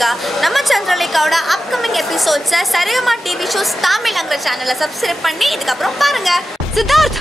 சந்திரலேகா நம்ம சந்திரலேகாவோட அப்கமிங் எபிசோட்ஸை சரிகமா டிவி ஷோஸ் தமிழ்ங்கிற சேனலை சப்ஸ்கிரைப் பண்ணி இதுக்கப்புறம் பாருங்க. சித்தார்த்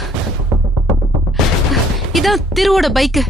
இதான் திருவோட பைக்கு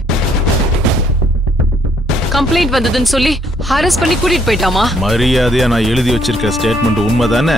கம்ப்ளைண்ட் வந்ததுன்னு சொல்லி ஹாரஸ் பண்ணி கூட்டிட்டு போயிட்டாமா மரியாதையா நான் எழுதி வச்சிருக்க ஸ்டேட்மெண்ட் உண்மைதானே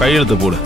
கையெழுத்து போடு